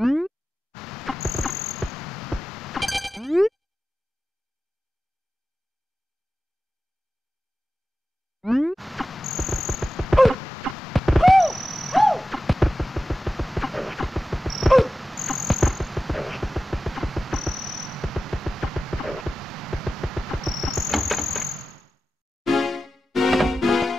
Mm-hmm.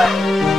Woo!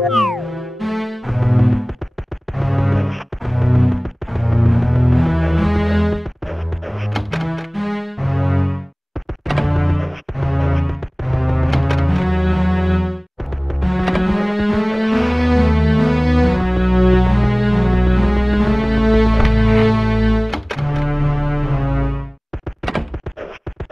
Música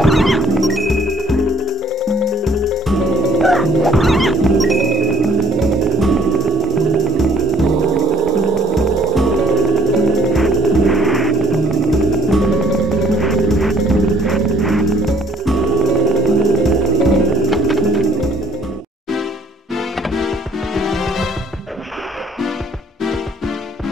Oh!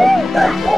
Oh, my God.